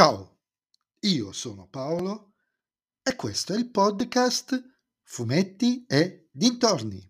Ciao, io sono Paolo e questo è il podcast Fumetti e Dintorni.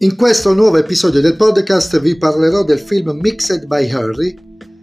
In questo nuovo episodio del podcast vi parlerò del film Mixed by Harry,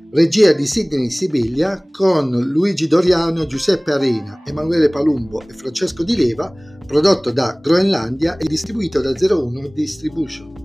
regia di Sidney Sibiglia con Luigi Doriano, Giuseppe Arena, Emanuele Palumbo e Francesco Di Leva, prodotto da Groenlandia e distribuito da 01 Distribution.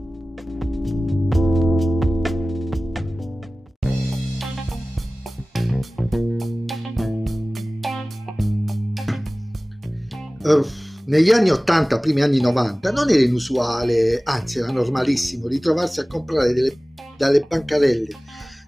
Uh negli anni 80, primi anni 90, non era inusuale, anzi era normalissimo, ritrovarsi a comprare delle, dalle bancarelle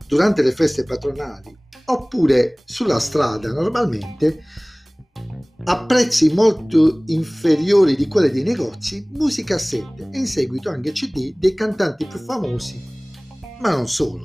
durante le feste patronali oppure sulla strada normalmente a prezzi molto inferiori di quelli dei negozi musicassette e in seguito anche CD dei cantanti più famosi, ma non solo.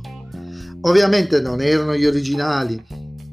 Ovviamente non erano gli originali,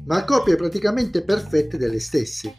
ma copie praticamente perfette delle stesse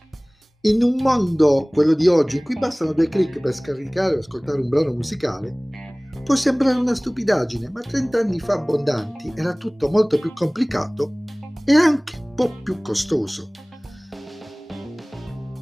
in un mondo, quello di oggi, in cui bastano due clic per scaricare o ascoltare un brano musicale, può sembrare una stupidaggine, ma 30 anni fa abbondanti era tutto molto più complicato e anche un po' più costoso.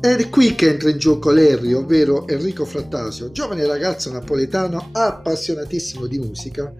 Ed è qui che entra in gioco Larry, ovvero Enrico Frattasio, giovane ragazzo napoletano appassionatissimo di musica,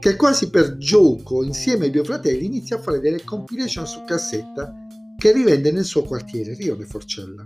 che quasi per gioco, insieme ai due fratelli, inizia a fare delle compilation su cassetta che rivende nel suo quartiere, Rione Forcella.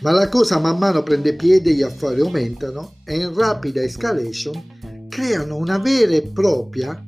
Ma la cosa man mano prende piede, gli affari aumentano e in rapida escalation creano una vera e propria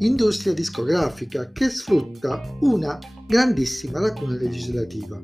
industria discografica che sfrutta una grandissima lacuna legislativa.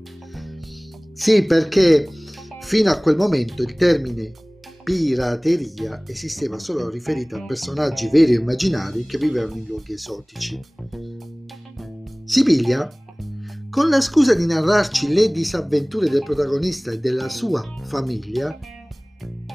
Sì, perché fino a quel momento il termine pirateria esisteva solo riferito a personaggi veri o immaginari che vivevano in luoghi esotici. Sibiglia, con la scusa di narrarci le disavventure del protagonista e della sua famiglia,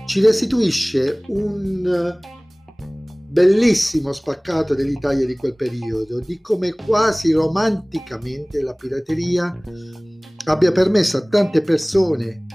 ci restituisce un bellissimo spaccato dell'Italia di quel periodo, di come quasi romanticamente la pirateria abbia permesso a tante persone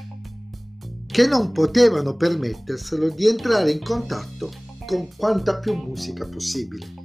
che non potevano permetterselo di entrare in contatto con quanta più musica possibile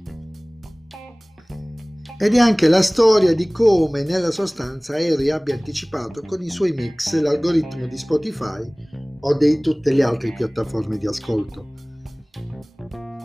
ed è anche la storia di come nella sostanza Harry abbia anticipato con i suoi mix l'algoritmo di Spotify o di tutte le altre piattaforme di ascolto.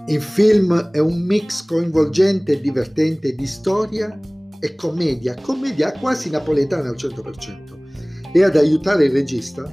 Il film è un mix coinvolgente e divertente di storia e commedia, commedia quasi napoletana al 100%. E ad aiutare il regista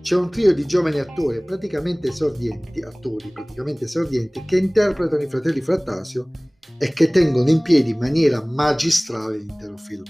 c'è un trio di giovani attori praticamente esordienti, attori praticamente esordienti, che interpretano i fratelli Frattasio e che tengono in piedi in maniera magistrale l'intero film.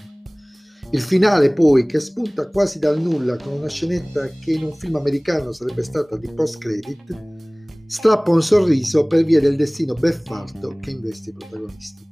Il finale poi, che spunta quasi dal nulla con una scenetta che in un film americano sarebbe stata di post-credit, strappa un sorriso per via del destino beffardo che investe i protagonisti.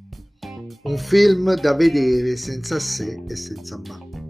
Un film da vedere senza se e senza ma.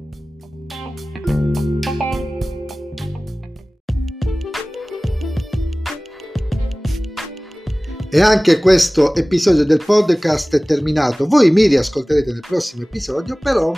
E anche questo episodio del podcast è terminato. Voi mi riascolterete nel prossimo episodio, però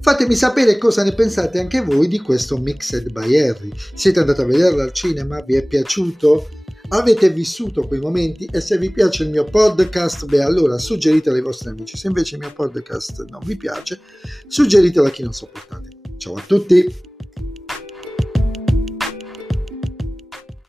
fatemi sapere cosa ne pensate anche voi di questo Mixed by Harry. Siete andati a vederlo al cinema? Vi è piaciuto? Avete vissuto quei momenti? E se vi piace il mio podcast, beh allora suggeritelo ai vostri amici. Se invece il mio podcast non vi piace, suggeritelo a chi non sopportate. Ciao a tutti!